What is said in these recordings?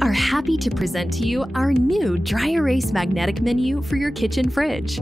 are happy to present to you our new Dry Erase magnetic menu for your kitchen fridge.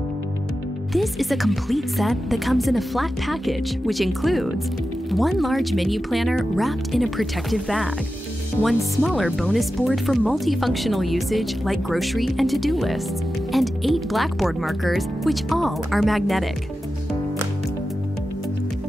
This is a complete set that comes in a flat package, which includes one large menu planner wrapped in a protective bag, one smaller bonus board for multifunctional usage like grocery and to-do lists, and eight blackboard markers, which all are magnetic.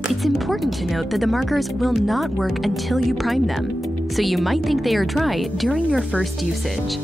It's important to note that the markers will not work until you prime them, so you might think they are dry during your first usage.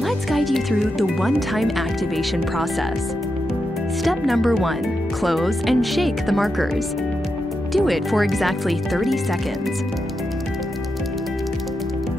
Let's guide you through the one-time activation process. Step number one, close and shake the markers. Do it for exactly 30 seconds.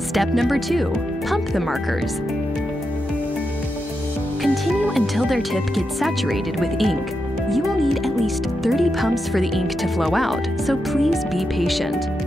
Step number two, pump the markers. Continue until their tip gets saturated with ink you will need at least 30 pumps for the ink to flow out, so please be patient.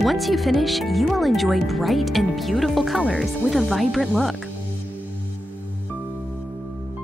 Once you finish, you will enjoy bright and beautiful colors with a vibrant look.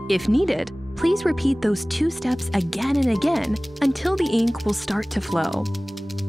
If needed, please repeat those two steps again and again until the ink will start to flow.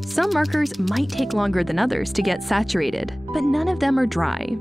Some markers might take longer than others to get saturated, but none of them are dry.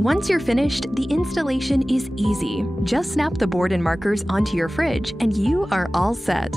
Once you're finished, the installation is easy. Just snap the board and markers onto your fridge and you are all set.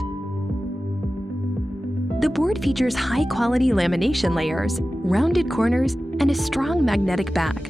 The board features high-quality lamination layers, rounded corners, and a strong magnetic back.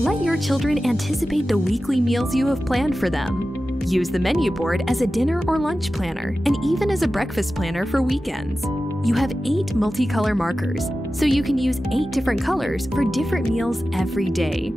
Let your children anticipate the weekly meals you have planned for them. Use the menu board as a dinner or lunch planner, and even as a breakfast planner for weekends. You have eight multicolor markers, so you can use eight different colors for different meals every day.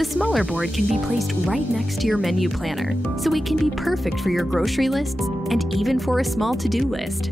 The smaller board can be placed right next to your menu planner, so it can be perfect for your grocery lists and even for a small to-do list.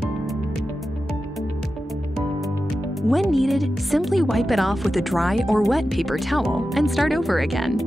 When needed, simply wipe it off with a dry or wet paper towel and start over again.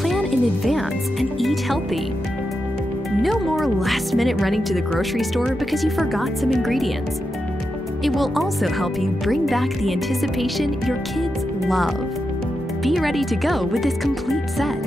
Plan in advance and eat healthy. No more last minute running to the grocery store because you forgot some ingredients. It will also help you bring back the anticipation your kids love. Be ready to go with this complete set.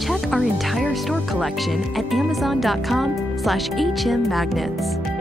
Check our entire store collection at amazon.com slash hmmagnets.